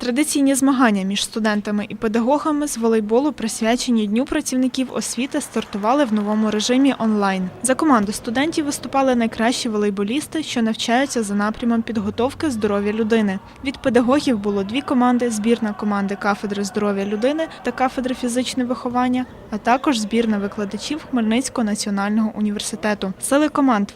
Традиційні змагання між студентами і педагогами з волейболу, присвячені Дню працівників освіти, стартували в новому режимі онлайн. За команду студентів виступали найкращі волейболісти, що навчаються за напрямом підготовки здоров'я людини. Від педагогів було дві команди: збірна команди кафедри здоров'я людини та кафедри фізичне виховання, а також збірна викладачів Хмельницького національного університету. Сили команд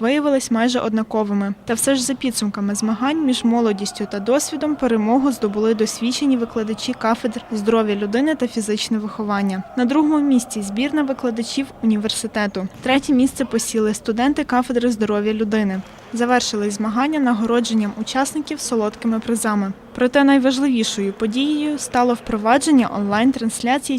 виявились майже однаковими. Та все ж за підсумками змагань між молодістю та досвідом перемогу здобули досвідчені викладачі кафедр здоров'я людини та фізичне виховання. На другому місці збірна викладачів університету. Третє місце посіли студенти кафедри здоров'я людини. Завершились змагання нагородженням учасників солодкими призами. Проте найважливішою подією стало впровадження онлайн-трансляції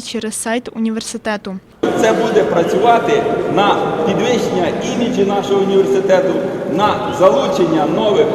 через сайт університету. Це буде працювати на підвищення іміджі нашого університету, на залучення нових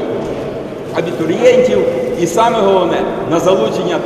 абітурієнтів і саме головне на залучення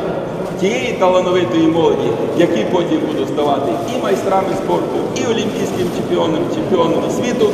тієї талановитої молоді, які потім будуть ставати і майстрами спорту, і олімпійським чемпіоном, чемпіонами світу.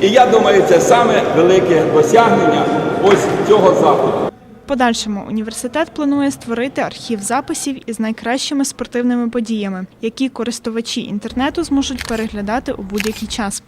І я думаю, це саме велике досягнення ось цього заходу. Подальшому університет планує створити архів записів із найкращими спортивними подіями, які користувачі інтернету зможуть переглядати у будь-який час.